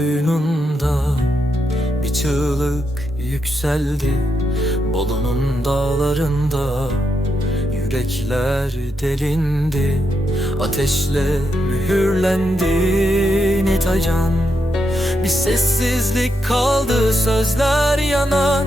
koynunda Bir çığlık yükseldi. Bolu'nun dağlarında Yürekler delindi. Ateşle mühürlendi Netacan Bir sessizlik kaldı sözler yanan.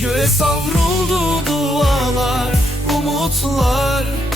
Göğe savruldu dualar Umutlar.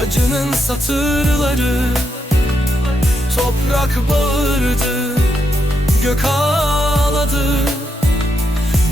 Acının satırları Toprak bağırdı, gök ağladı.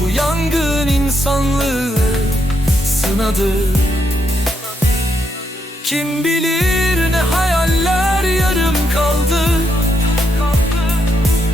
Bu yangın insanlığı sınadı. Kim bilir ne hayaller yarım kaldı?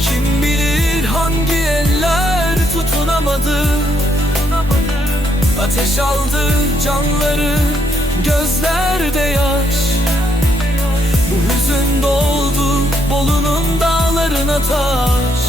Kim bilir hangi eller tutunamadı? Ateş aldı canları gözlerde yaş. Bu hüzün doldu Bolu'nun dağlarına taş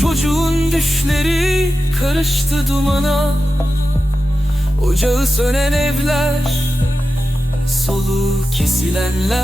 çocuğun düşleri karıştı dumana. Ocağı sönen evler Soluğu kesilenler.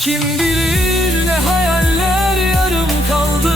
Kim bilir ne hayaller yarım kaldı.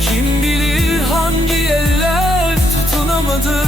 Kim bilir hangi eller tutunamadı.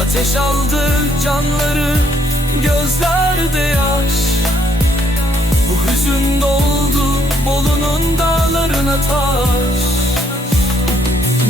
Ateş aldı canları Hüzün doldu Bolu'nun dağlarına taş.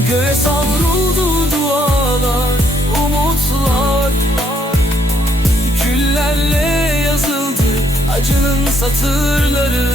Göğe savruldu dualar, umutlar. Küllerle yazıldı acının satırları.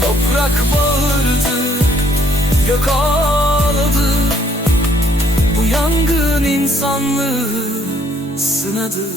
Toprak bağırdı, gök ağladı. Bu yangın insanlığı sınadı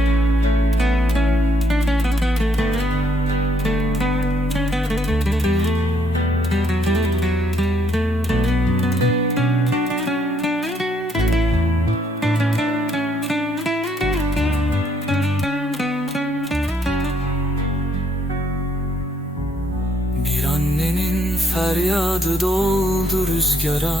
feryadı doldu rüzgara.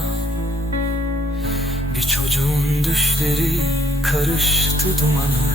Bir çocuğun düşleri karıştı dumana.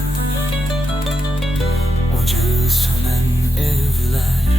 Ocağı sönen evler